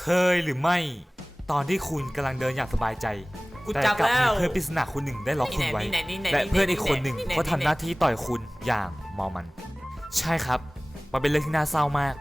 เคยหรือไม่ ตอนที่คุณกำลังเดินอย่างสบายใจกูแต่จำกลัแล้มีวเพื่อนปริศนาคนหนึ่งได้ล็อกคุณไว้ นี่แน่นี่แน่และนี่แน่เพื่อนอีกคนหนึ่งนี่แน่เขาทำหน้าที่ต่อยคุณอย่างเมามัน ใช่ครับ มันเป็นเรื่องที่น่าเศร้ามาก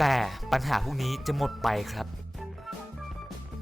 แต่ปัญหาพวกนี้จะหมดไปครับ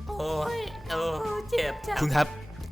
โอ้ยเออเจ็บจังคุณครับ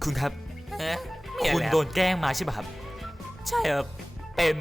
คุณครับ เอ๊ะมีอะไรคุณโดนแกล้งมาใช่ไหมครับ ใช่ครับ เป็น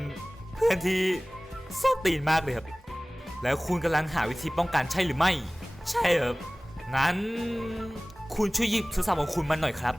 เพื่อนที่ส้นตีนมากเลยครับ แล้วคุณกำลังหาวิธีป้องกันใช่หรือไม่ ใช่ครับงั้นคุณช่วยหยิบโทรศัพท์ของคุณมาหน่อยครับ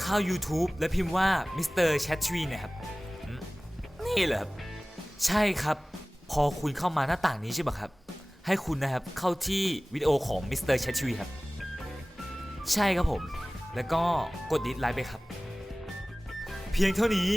เข้า YouTube และพิมพ์ว่า Mr. Chat t r e e นะครับอืมนี่เหรอครับใช่ครับ พอคุณเข้ามาหน้าต่างนี้ใช่ไหมครับ ให้คุณนะครับเข้าที่วิดีโอของ Mr. Chat t r e e ครับ ใช่ครับผม แล้วก็กดดิสไลค์ไปครับ เพียงเท่านี้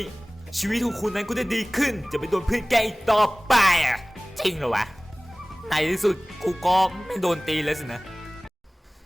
ชีวิตของคุณนั้นก็จะดีขึ้น จะไม่โดนเพื่อนแกล้งอีกต่อไปอะจริงเหรอวะ ในที่สุดกูก็ไม่โดนตีแล้วสินะ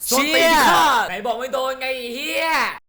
ส้นตีนเชี่ยข้าไหนบอกไม่โดนไงไอ้เฮี